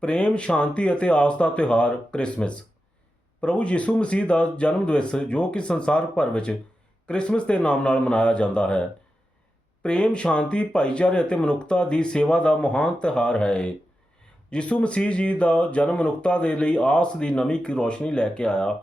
ਪ੍ਰੇਮ, ਸ਼ਾਂਤੀ ਅਤੇ ਆਸ ਦਾ ਤਿਉਹਾਰ ਕ੍ਰਿਸਮਸ। ਪ੍ਰਭੂ ਯਿਸੂ ਮਸੀਹ ਦਾ ਜਨਮ ਦਿਵਸ, ਜੋ ਕਿ ਸੰਸਾਰ ਭਰ ਵਿੱਚ ਕ੍ਰਿਸਮਸ ਦੇ ਨਾਮ ਨਾਲ ਮਨਾਇਆ ਜਾਂਦਾ ਹੈ। ਪ੍ਰੇਮ, ਸ਼ਾਂਤੀ, ਭਾਈਚਾਰੇ ਅਤੇ ਮਨੁੱਖਤਾ ਦੀ ਸੇਵਾ ਦਾ ਮਹਾਨ ਤਿਉਹਾਰ ਹੈ ਇਹ। ਯਿਸੂ ਮਸੀਹ ਜੀ ਦਾ ਜਨਮ ਮਨੁੱਖਤਾ ਦੇ ਲਈ ਆਸ ਦੀ ਨਵੀਂ ਕੀ ਰੋਸ਼ਨੀ ਲੈ ਕੇ ਆਇਆ,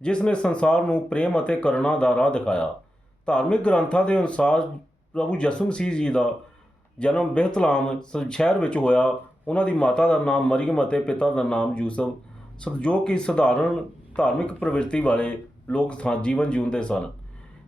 ਜਿਸ ਨੇ ਸੰਸਾਰ ਨੂੰ ਪ੍ਰੇਮ ਅਤੇ ਕਰੁਣਾ ਦਾ ਰਾਹ ਦਿਖਾਇਆ। ਧਾਰਮਿਕ ਗ੍ਰੰਥਾਂ ਦੇ ਅਨੁਸਾਰ ਪ੍ਰਭੂ ਯਿਸੂ ਮਸੀਹ ਜੀ ਦਾ ਜਨਮ ਬਹਿਤਲਾਮ ਸ਼ਹਿਰ ਵਿੱਚ ਹੋਇਆ। ਉਹਨਾਂ ਦੀ ਮਾਤਾ ਦਾ ਨਾਮ ਮਰੀਮ ਅਤੇ ਪਿਤਾ ਦਾ ਨਾਮ ਯੂਸਫ ਸ- ਜੋ ਕਿ ਸਧਾਰਨ ਧਾਰਮਿਕ ਪ੍ਰਵਿਰਤੀ ਵਾਲੇ ਲੋਕ ਥਾਂ ਜੀਵਨ ਜਿਉਂਦੇ ਸਨ।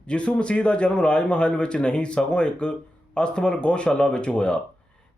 ਯਿਸੂ ਮਸੀਹ ਦਾ ਜਨਮ ਰਾਜ ਮਹਿਲ ਵਿੱਚ ਨਹੀਂ, ਸਗੋਂ ਇੱਕ ਅਸਤਵਲ ਗੋਸ਼ਾਲਾ ਵਿੱਚ ਹੋਇਆ।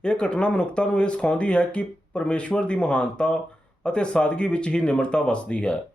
ਇਹ ਘਟਨਾ ਮਨੁੱਖਤਾ ਨੂੰ ਇਹ ਸਿਖਾਉਂਦੀ ਹੈ ਕਿ ਪਰਮੇਸ਼ਵਰ ਦੀ ਮਹਾਨਤਾ ਅਤੇ ਸਾਦਗੀ ਵਿੱਚ ਹੀ ਨਿਮਰਤਾ ਵਸਦੀ ਹੈ।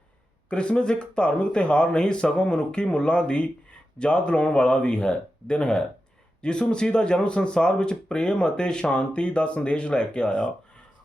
ਕ੍ਰਿਸਮਸ ਇੱਕ ਧਾਰਮਿਕ ਤਿਉਹਾਰ ਨਹੀਂ, ਸਗੋਂ ਮਨੁੱਖੀ ਮੁੱਲਾਂ ਦੀ ਯਾਦ ਦਿਲਾਉਣ ਵਾਲਾ ਵੀ ਹੈ, ਦਿਨ ਹੈ। ਯਿਸੂ ਮਸੀਹ ਦਾ ਜਨਮ ਸੰਸਾਰ ਵਿੱਚ ਪ੍ਰੇਮ ਅਤੇ ਸ਼ਾਂਤੀ ਦਾ ਸੰਦੇਸ਼ ਲੈ ਕੇ ਆਇਆ।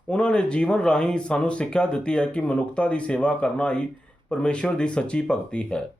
ਉਹਨਾਂ ਨੇ ਜੀਵਨ ਰਾਹੀਂ ਸਾਨੂੰ ਸਿੱਖਿਆ ਦਿੱਤੀ ਹੈ ਕਿ ਮਨੁੱਖਤਾ ਦੀ ਸੇਵਾ ਕਰਨਾ ਹੀ ਪਰਮੇਸ਼ਵਰ ਦੀ ਸੱਚੀ ਭਗਤੀ ਹੈ।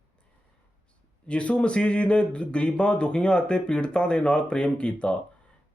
ਯਿਸੂ ਮਸੀਹ ਜੀ ਨੇ ਗਰੀਬਾਂ, ਦੁਖੀਆਂ ਅਤੇ ਪੀੜਤਾਂ ਦੇ ਨਾਲ ਪ੍ਰੇਮ ਕੀਤਾ।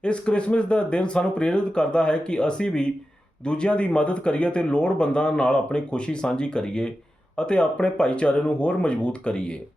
ਇਸ ਕ੍ਰਿਸਮਸ ਦਾ ਦਿਨ ਸਾਨੂੰ ਪ੍ਰੇਰਿਤ ਕਰਦਾ ਹੈ ਕਿ ਅਸੀਂ ਵੀ ਦੂਜਿਆਂ ਦੀ ਮਦਦ ਕਰੀਏ ਤੇ ਲੋੜਵੰਦਾਂ ਨਾਲ ਆਪਣੀ ਖੁਸ਼ੀ ਸਾਂਝੀ ਕਰੀਏ ਅਤੇ ਆਪਣੇ ਭਾਈਚਾਰੇ ਨੂੰ ਹੋਰ ਮਜ਼ਬੂਤ ਕਰੀਏ।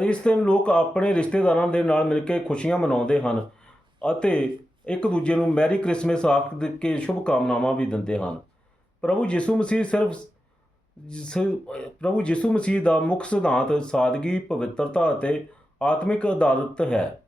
ਇਸ ਦਿਨ ਲੋਕ ਆਪਣੇ ਰਿਸ਼ਤੇਦਾਰਾਂ ਦੇ ਨਾਲ ਮਿਲ ਕੇ ਖੁਸ਼ੀਆਂ ਮਨਾਉਂਦੇ ਹਨ ਅਤੇ ਇੱਕ ਦੂਜੇ ਨੂੰ ਮੈਰੀ ਕ੍ਰਿਸਮਸ ਆਖ ਕੇ ਸ਼ੁਭ ਕਾਮਨਾਵਾਂ ਵੀ ਦਿੰਦੇ ਹਨ। ਪ੍ਰਭੂ ਯਿਸੂ ਮਸੀਹ ਸਿਰਫ ਪ੍ਰਭੂ ਯਿਸੂ ਮਸੀਹ ਦਾ ਮੁੱਖ ਸਿਧਾਂਤ ਸਾਦਗੀ, ਪਵਿੱਤਰਤਾ ਅਤੇ ਆਤਮਿਕ ਅਦਾਲਤ ਹੈ।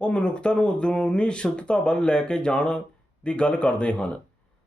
ਉਹ ਮਨੁੱਖਤਾ ਨੂੰ ਅੰਦਰੂਨੀ ਸ਼ੁੱਧਤਾ ਵੱਲ ਲੈ ਕੇ ਜਾਣ ਦੀ ਗੱਲ ਕਰਦੇ ਹਨ।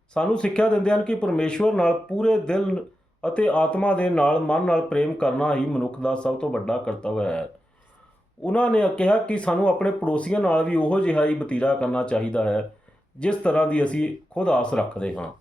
ਸਾਨੂੰ ਸਿੱਖਿਆ ਦਿੰਦੇ ਹਨ ਕਿ ਪਰਮੇਸ਼ਵਰ ਨਾਲ ਪੂਰੇ ਦਿਲ ਅਤੇ ਆਤਮਾ ਦੇ ਨਾਲ ਮਨ ਨਾਲ ਪ੍ਰੇਮ ਕਰਨਾ ਹੀ ਮਨੁੱਖ ਦਾ ਸਭ ਤੋਂ ਵੱਡਾ ਕਰਤੱਵ ਹੈ। ਉਹਨਾਂ ਨੇ ਕਿਹਾ ਕਿ ਸਾਨੂੰ ਆਪਣੇ ਪੜੋਸੀਆਂ ਨਾਲ ਵੀ ਉਹੋ ਜਿਹਾ ਹੀ ਬਤੀਰਾ ਕਰਨਾ ਚਾਹੀਦਾ ਹੈ, ਜਿਸ ਤਰ੍ਹਾਂ ਦੀ ਅਸੀਂ ਖੁਦ ਆਸ ਰੱਖਦੇ ਹਾਂ।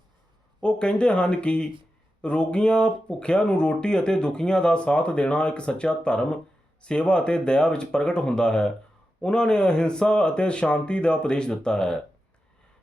ਉਹ ਕਹਿੰਦੇ ਹਨ ਕਿ ਰੋਗੀਆਂ ਭੁੱਖਿਆਂ ਨੂੰ ਰੋਟੀ ਅਤੇ ਦੁਖੀਆਂ ਦਾ ਸਾਥ ਦੇਣਾ ਇੱਕ ਸੱਚਾ ਧਰਮ, ਸੇਵਾ ਅਤੇ ਦਇਆ ਵਿੱਚ ਪ੍ਰਗਟ ਹੁੰਦਾ ਹੈ। ਉਹਨਾਂ ਨੇ ਅਹਿੰਸਾ ਅਤੇ ਸ਼ਾਂਤੀ ਦਾ ਉਪਦੇਸ਼ ਦਿੱਤਾ ਹੈ।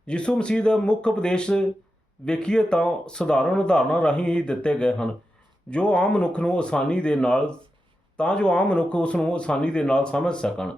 ਯਿਸੂ ਮਸੀਹ ਦਾ ਮੁੱਖ ਉਪਦੇਸ਼ ਵੇਖੀਏ ਤਾਂ ਸਧਾਰਨ ਉਦਾਹਰਨਾਂ ਰਾਹੀਂ ਹੀ ਦਿੱਤੇ ਗਏ ਹਨ। ਜੋ ਆਮ ਮਨੁੱਖ ਨੂੰ ਆਸਾਨੀ ਦੇ ਨਾਲ, ਤਾਂ ਜੋ ਆਮ ਮਨੁੱਖ ਉਸ ਨੂੰ ਆਸਾਨੀ ਦੇ ਨਾਲ ਸਮਝ ਸਕਣ।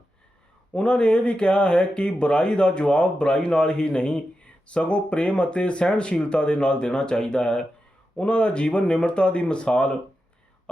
ਉਹਨਾਂ ਨੇ ਇਹ ਵੀ ਕਿਹਾ ਹੈ ਕਿ ਬੁਰਾਈ ਦਾ ਜਵਾਬ ਬੁਰਾਈ ਨਾਲ ਹੀ ਨਹੀਂ, ਸਗੋਂ ਪ੍ਰੇਮ ਅਤੇ ਸਹਿਣਸ਼ੀਲਤਾ ਦੇ ਨਾਲ ਦੇਣਾ ਚਾਹੀਦਾ ਹੈ। ਉਹਨਾਂ ਦਾ ਜੀਵਨ ਨਿਮਰਤਾ ਦੀ ਮਿਸਾਲ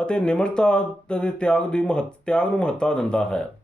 ਅਤੇ ਨਿਮਰਤਾ ਦੇ ਤਿਆਗ ਦੀ ਮਹੱਤ, ਤਿਆਗ ਨੂੰ ਮਹੱਤਤਾ ਦਿੰਦਾ ਹੈ।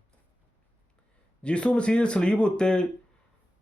ਯਿਸੂ ਮਸੀਹ ਸਲੀਬ ਉੱਤੇ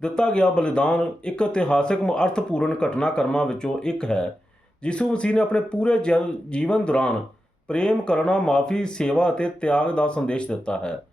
ਦਿੱਤਾ ਗਿਆ ਬਲੀਦਾਨ ਇੱਕ ਇਤਿਹਾਸਕ ਅਰਥਪੂਰਨ ਘਟਨਾਕ੍ਰਮਾਂ ਵਿੱਚੋਂ ਇੱਕ ਹੈ ਯਿਸੂ ਮਸੀਹ ਨੇ ਆਪਣੇ ਪੂਰੇ ਜਲ- ਜੀਵਨ ਦੌਰਾਨ ਪ੍ਰੇਮ ਕਰਨਾ, ਮਾਫੀ, ਸੇਵਾ ਅਤੇ ਤਿਆਗ ਦਾ ਸੰਦੇਸ਼ ਦਿੱਤਾ ਹੈ।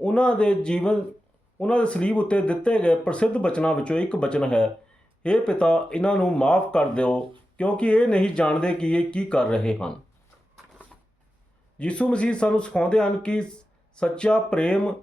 ਉਹਨਾਂ ਦੇ ਜੀਵਨ, ਉਹਨਾਂ ਦੇ ਸਲੀਬ ਉੱਤੇ ਦਿੱਤੇ ਗਏ ਪ੍ਰਸਿੱਧ ਬਚਨਾਂ ਵਿੱਚੋਂ ਇੱਕ ਬਚਨ ਹੈ हे ਪਿਤਾ, ਇਹਨਾਂ ਨੂੰ ਮਾਫ ਕਰ ਦਿਓ, ਕਿਉਂਕਿ ਇਹ ਨਹੀਂ ਜਾਣਦੇ ਕਿ ਇਹ ਕੀ ਕਰ ਰਹੇ ਹਨ। ਯਿਸੂ ਮਸੀਹ ਸਾਨੂੰ ਸਿਖਾਉਂਦੇ ਹਨ ਕਿ ਸੱਚਾ ਪ੍ਰੇਮ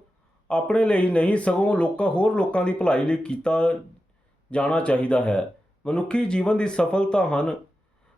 ਆਪਣੇ ਲਈ ਨਹੀਂ, ਸਗੋਂ ਲੋਕਾਂ, ਹੋਰ ਲੋਕਾਂ ਦੀ ਭਲਾਈ ਲਈ ਕੀਤਾ ਜਾਣਾ ਚਾਹੀਦਾ ਹੈ। ਮਨੁੱਖੀ ਜੀਵਨ ਦੀ ਸਫਲਤਾ ਹਨ।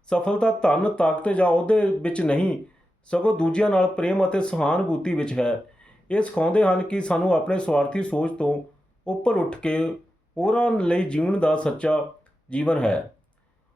ਸਫਲਤਾ ਧਨ, ਤਾਕਤ ਜਾਂ ਉਹਦੇ ਵਿੱਚ ਨਹੀਂ, ਸਗੋਂ ਦੂਜਿਆਂ ਨਾਲ ਪ੍ਰੇਮ ਅਤੇ ਸਹਾਨੁਭੂਤੀ ਵਿੱਚ ਹੈ। ਇਹ ਸਿਖਾਉਂਦੇ ਹਨ ਕਿ ਸਾਨੂੰ ਆਪਣੇ ਸਵਾਰਥੀ ਸੋਚ ਤੋਂ ਉੱਪਰ ਉੱਠ ਕੇ ਹੋਰਾਂ ਲਈ ਜੀਣ ਦਾ ਸੱਚਾ ਜੀਵਨ ਹੈ।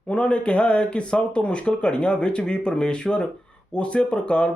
ਉਹਨਾਂ ਨੇ ਕਿਹਾ ਹੈ ਕਿ ਸਭ ਤੋਂ ਮੁਸ਼ਕਲ ਘੜੀਆਂ ਵਿੱਚ ਵੀ ਪਰਮੇਸ਼ਵਰ ਉਸੇ ਪ੍ਰਕਾਰ,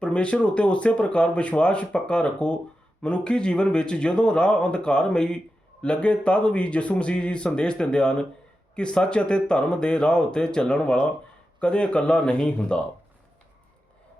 ਪਰਮੇਸ਼ਵਰ ਉੱਤੇ ਉਸੇ ਪ੍ਰਕਾਰ ਵਿਸ਼ਵਾਸ ਪੱਕਾ ਰੱਖੋ ਮਨੁੱਖੀ ਜੀਵਨ ਵਿੱਚ ਜਦੋਂ ਰਾਹ ਅੰਧਕਾਰਮਈ ਲੱਗੇ, ਤਦ ਵੀ ਯਿਸੂ ਮਸੀਹ ਜੀ ਸੰਦੇਸ਼ ਦਿੰਦੇ ਹਨ ਕਿ ਸੱਚ ਅਤੇ ਧਰਮ ਦੇ ਰਾਹ ਉੱਤੇ ਚੱਲਣ ਵਾਲਾ ਕਦੇ ਇਕੱਲਾ ਨਹੀਂ ਹੁੰਦਾ।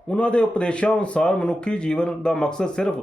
ਉਹਨਾਂ ਦੇ ਉਪਦੇਸ਼ਾਂ ਅਨੁਸਾਰ ਮਨੁੱਖੀ ਜੀਵਨ ਦਾ ਮਕਸਦ ਸਿਰਫ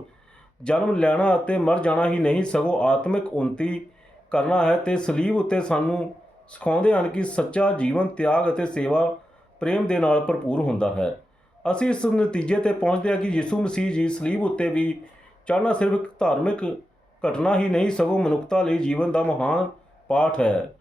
ਜਨਮ ਲੈਣਾ ਅਤੇ ਮਰ ਜਾਣਾ ਹੀ ਨਹੀਂ, ਸਗੋਂ ਆਤਮਿਕ ਉન્નਤੀ ਕਰਨਾ ਹੈ ਤੇ ਸਲੀਬ ਉੱਤੇ ਸਾਨੂੰ ਸਿਖਾਉਂਦੇ ਹਨ ਕਿ ਸੱਚਾ ਜੀਵਨ ਤਿਆਗ ਅਤੇ ਸੇਵਾ ਪ੍ਰੇਮ ਦੇ ਨਾਲ ਭਰਪੂਰ ਹੁੰਦਾ ਹੈ। ਅਸੀਂ ਇਸ ਨਤੀਜੇ ਤੇ ਪਹੁੰਚਦੇ ਹਾਂ ਕਿ ਯਿਸੂ ਮਸੀਹ ਜੀ ਸਲੀਬ ਉੱਤੇ ਵੀ ਚੜ੍ਹਨਾ ਸਿਰਫ ਇੱਕ ਧਾਰਮਿਕ ਘਟਨਾ ਹੀ ਨਹੀਂ, ਸਗੋਂ ਮਨੁੱਖਤਾ ਲਈ ਜੀਵਨ ਦਾ ਮਹਾਨ ਪਾਠ ਹੈ।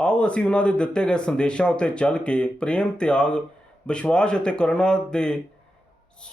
ਆਓ ਅਸੀਂ ਉਹਨਾਂ ਦੇ ਦਿੱਤੇ ਗਏ ਸੰਦੇਸ਼ਾਂ ਉੱਤੇ ਚੱਲ ਕੇ ਪ੍ਰੇਮ, ਤਿਆਗ, ਵਿਸ਼ਵਾਸ ਅਤੇ ਕਰੁਣਾ ਦੇ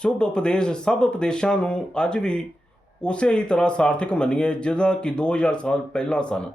ਸ਼ੁਭ ਉਪਦੇਸ਼, ਸਭ ਉਪਦੇਸ਼ਾਂ ਨੂੰ ਅੱਜ ਵੀ ਉਸੇ ਹੀ ਤਰ੍ਹਾਂ ਸਾਰਥਕ ਮੰਨੀਏ, ਜਿਹਦਾ ਕਿ 2000 ਸਾਲ ਪਹਿਲਾਂ ਸਨ।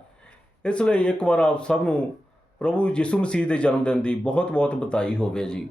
ਇਸ ਲਈ ਇੱਕ ਵਾਰ ਆਪ ਸਭ ਨੂੰ ਪ੍ਰਭੂ ਯਿਸੂ ਮਸੀਹ ਦੇ ਜਨਮ ਦਿਨ ਦੀ ਬਹੁਤ ਬਹੁਤ ਬਧਾਈ ਹੋਵੇ ਜੀ।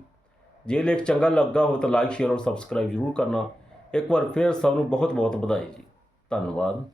ਜੇ ਲੇਖ ਚੰਗਾ ਲੱਗਾ ਹੋ ਤਾਂ ਲਾਈਕ ਸ਼ੇਅਰ ਔਰ ਸਬਸਕ੍ਰਾਈਬ ਜ਼ਰੂਰ ਕਰਨਾ। ਇੱਕ ਵਾਰ ਫਿਰ ਸਭ ਨੂੰ ਬਹੁਤ ਬਹੁਤ ਵਧਾਈ ਜੀ। ਧੰਨਵਾਦ।